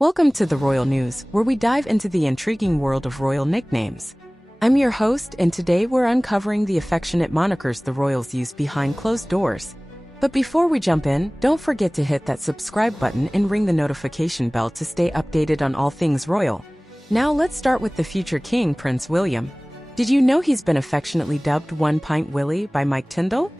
Welcome to the Royal News, where we dive into the intriguing world of royal nicknames. I'm your host, and today we're uncovering the affectionate monikers the royals use behind closed doors. But before we jump in, don't forget to hit that subscribe button and ring the notification bell to stay updated on all things royal. Now let's start with the future king, Prince William. Did you know he's been affectionately dubbed One Pint Willie by Mike Tindall?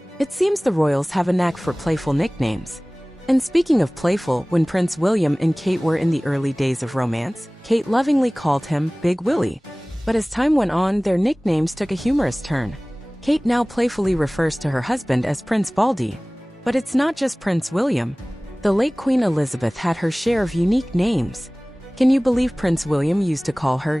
It seems the royals have a knack for playful nicknames. And speaking of playful, when Prince William and Kate were in the early days of romance, Kate lovingly called him Big Willy. But as time went on, their nicknames took a humorous turn. Kate now playfully refers to her husband as Prince Baldy. But it's not just Prince William. The late Queen Elizabeth had her share of unique names. Can you believe Prince William used to call her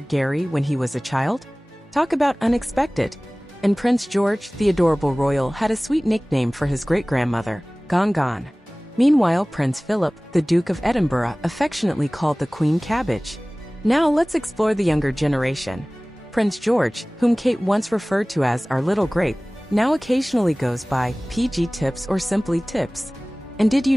Gary when he was a child? Talk about unexpected. And Prince George, the adorable royal, had a sweet nickname for his great-grandmother, Gon Gon. Meanwhile, Prince Philip, the Duke of Edinburgh, affectionately called the Queen Cabbage. Now let's explore the younger generation. Prince George, whom Kate once referred to as our little grape, now occasionally goes by PG Tips or simply Tips. And did you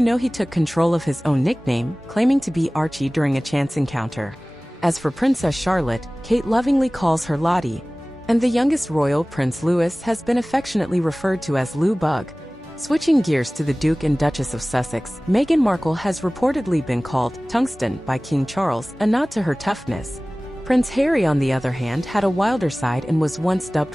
know he took control of his own nickname, claiming to be Archie during a chance encounter? As for Princess Charlotte, Kate lovingly calls her Lottie. And the youngest royal, Prince Louis, has been affectionately referred to as Lou Bug. Switching gears to the Duke and Duchess of Sussex, Meghan Markle has reportedly been called Tungsten by King Charles, a nod to her toughness. Prince Harry, on the other hand, had a wilder side and was once dubbed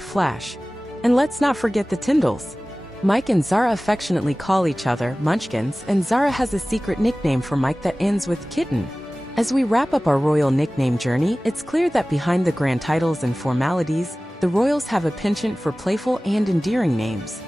Flash. And let's not forget the Tindalls. Mike and Zara affectionately call each other Munchkins, and Zara has a secret nickname for Mike that ends with kitten. As we wrap up our royal nickname journey, it's clear that behind the grand titles and formalities, the royals have a penchant for playful and endearing names.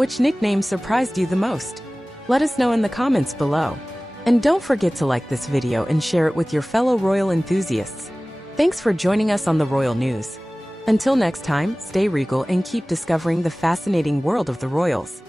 Which nickname surprised you the most? Let us know in the comments below. And don't forget to like this video and share it with your fellow royal enthusiasts. Thanks for joining us on the Royal News. Until next time, stay regal and keep discovering the fascinating world of the royals.